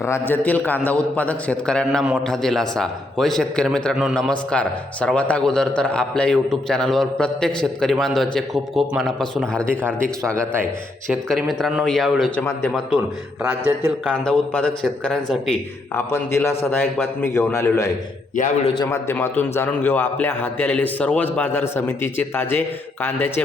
राज्यातील कांदा उत्पादक शेतकऱ्यांना मोठा दिलासा. होय शेतकरी मित्रांनो नमस्कार. सर्वात अगोदर तर आपल्या यूट्यूब चॅनलवर प्रत्येक शेतकरी बांधवाचे खूप खूप मनापासून हार्दिक हार्दिक स्वागत आहे. शेतकरी मित्रांनो या व्हिडिओच्या माध्यमातून राज्यातील कांदा उत्पादक शेतकऱ्यांसाठी आपण दिलासादायक बातमी घेऊन आलेलो आहे. या व्हिडिओच्या माध्यमातून जाणून घेऊ आपल्या हाती आलेले सर्वच बाजार समितीचे ताजे कांद्याचे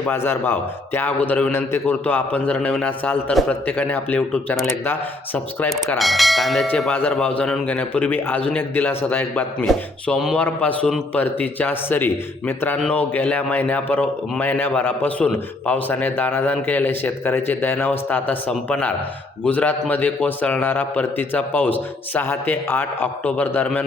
बाजारभाव. त्या अगोदर विनंती करतो आपण जर नवीन असाल तर प्रत्येकाने आपले यूट्यूब चॅनल एकदा सबस्क्राईब करा. कांद्याचे बाजारभाव जाणून घेण्यापूर्वी अजून एक दिलासादायक बातमी. सोमवारपासून परतीच्या सरी. मित्रांनो गेल्या महिन्यापर महिन्याभरापासून पावसाने दानादान केलेल्या शेतकऱ्याची दयनावस्था आता संपणार. गुजरातमध्ये कोसळणारा परतीचा पाऊस सहा ते आठ ऑक्टोबर दरम्यान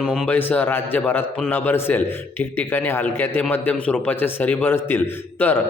मुंबईसह राज्यभरात पुन्हा बरसेल. ठिकठिकाणी हलक्या ते मध्यम स्वरूपाच्या सरी बरसतील. तर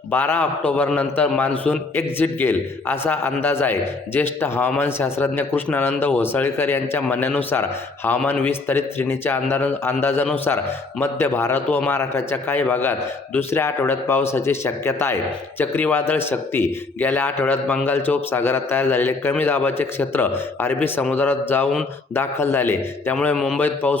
बारा ऑक्टोबरनंतर मान्सून एक्झिट घेईल असा अंदाज आहे. ज्येष्ठ हवामानशास्त्रज्ञ कृष्णानंद होसळीकर यांच्या म्हणण्यानुसार हवामान विस्तारित श्रेणीच्या अंदाज अंदाजानुसार मध्य भारत व महाराष्ट्राच्या काही भागात दुसऱ्या आठवड्यात पावसाची शक्यता आहे. चक्रीवादळ शक्ती गेल्या आठवड्यात बंगालच्या उपसागरात तयार झालेले कमी दाबाचे क्षेत्र अरबी समुद्रात जाऊन दाखल झाले. त्यामुळे मुंबईत पाऊस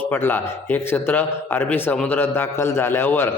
पडला. हे क्षेत्र अरबी समुद्रात दाखल झाल्यावर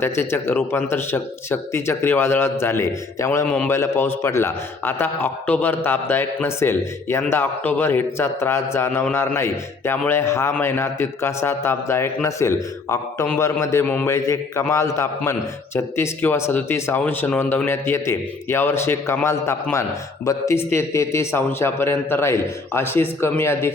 त्याचे चक रूपांतर शक शक्तीच्या चक्रीवादळात झाले. त्यामुळे मुंबईला पाऊस पडला. आता ऑक्टोबर तापदायक नसेल. यंदा ऑक्टोबर हिटचा त्रास जाणवणार नाही. त्यामुळे हा महिना तितकासा तापदायक नसेल. ऑक्टोबरमध्ये मुंबईचे कमाल तापमान छत्तीस किंवा सदतीस अंश नोंदवण्यात येते. यावर्षी कमाल तापमान बत्तीस ते तेहतीस अंशापर्यंत राहील. अशीच कमी अधिक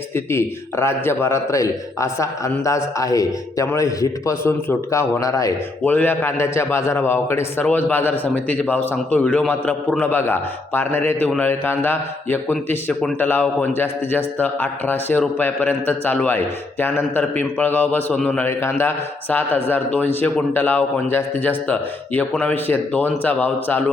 स्थिती राज्यभरात राहील असा अंदाज आहे. त्यामुळे हिटपासून सुटका होणार आहे. वळव्या कांद्याच्या बाजारभावाकडे सर्वच बाजार समितीचे भाव सांगतो. व्हिडिओ मात्र पूर्ण बघा. पारनेर येथे उन्हाळी कांदा एकोणतीसशे क्विंटल आवक जास्तीत जास्त अठराशे रुपयापर्यंत चालू आहे. त्यानंतर पिंपळगाव बसवून उन्हाळी कांदा सात हजार दोनशे क्विंटल आवक जास्तीत जास्त एकोणावीसशे दोनचा भाव चालू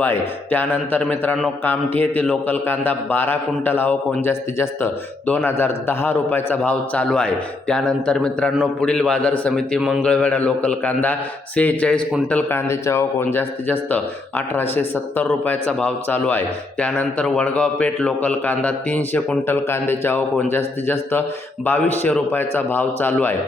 आहे. त्यानंतर मित्रांनो कामठी येथे लोकल कांदा बारा क्विंटल आवक जास्तीत जास्त दोन हजार दहा रुपयाचा भाव चालू आहे. त्यानंतर मित्रांनो पुढील बाजार समिती मंगळवेढा लोकल कांदा सेहेचाळीस क्विंटल कांद्याच्या आवक जास्तीत जास्त अठराशे सत्तर रुपयाचा भाव चालू आहे. त्यानंतर वडगाव पेठ लोकल कांदा तीनशे क्विंटल कांद्याच्या आवक जास्तीत जास्त बावीसशे रुपयाचा भाव चालू आहे.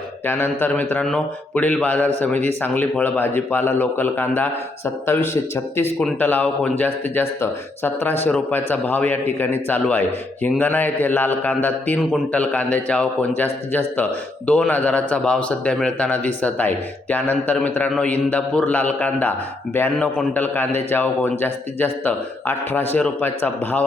त्यानंतर मित्रांनो पुढील बाजार समिती सांगली फळ भाजीपाला लोकल कांदा सत्तावीसशे छत्तीस क्विंटल आवक जास्तीत जास्त सतराशे रुपयाचा भाव या ठिकाणी चालू आहे. हिंगणा येथे लाल कांदा तीन क्विंटल कांद्याच्या आवक जास्तीत जास्त दोन हजाराचा भाव सध्या मिळताना दिसत आहे. त्यानंतर मित्रांनो इंदापूर लाल कांदा ब्याण्णव क्विंटल कांद्याच्या आवक जास्तीत जास्त अठराशे रुपयाचा भाव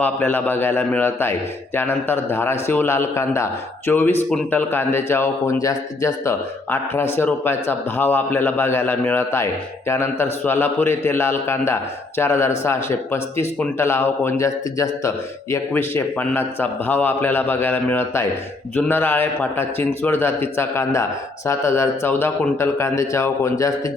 आपल्याला बघायला मिळत आहे. त्यानंतर धाराशिव लाल कांदा चोवीस क्विंटल कांद्याच्या आवक जास्तीत जास्त अठराशे रुपयाचा भाव आपल्याला बघायला मिळत आहे. त्यानंतर सोलापूर येथे लाल कांदा चार हजार सहाशे पस्तीस क्विंटल आवक जास्तीत जास्त एकवीसशे पन्नासचा भाव आपल्याला बघायला मिळत आहे. जुन्नर आळे फाटा चिंचवड जातीचा कांदा सात हजार चौदा क्विंटल कांद्याच्या आवक जास्तीत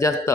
जास्त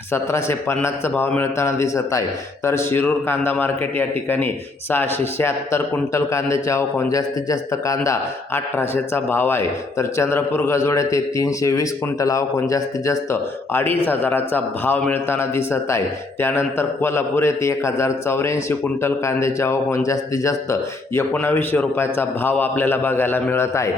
सतराशे पन्नासचा भाव मिळताना दिसत आहे. तर शिरूर कांदा मार्केट या ठिकाणी सहाशे शहात्तर क्विंटल कांद्याची आवक जास्तीत जास्त कांदा अठराशेचा भाव आहे. तर चंद्रपूर गजोड येथे तीनशे वीस क्विंटल आवक जास्तीत जास्त अडीच हजाराचा भाव मिळताना दिसत आहे. त्यानंतर कोल्हापूर येथे एक हजार चौऱ्याऐंशी क्विंटल कांद्याची आवक जास्तीत जास्त एकोणावीसशे रुपयाचा भाव आपल्याला बघायला मिळत आहे.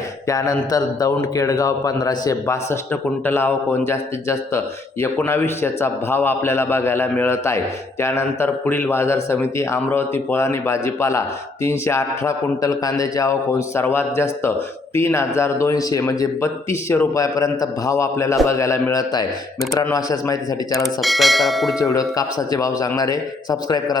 त्यानंतर दौंड केडगाव पंधराशे बासष्ट क्विंटल आवक जास्तीत जास्त एकोणावीसशेचा भाव आपल्याला बघायला मिळत आहे. त्यानंतर पुढील बाजार समिती अमरावती पोळानी भाजीपाला तीनशे अठरा क्विंटल कांद्याची आवक होऊन सर्वात जास्त तीन हजार दोनशे म्हणजे बत्तीसशे रुपयापर्यंत भाव आपल्याला बघायला मिळत आहे. मित्रांनो अशाच माहितीसाठी चॅनल सबस्क्राईब करा. पुढच्या व्हिडिओत कापसाचे भाव सांगणारे. सबस्क्राईब करा.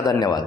धन्यवाद.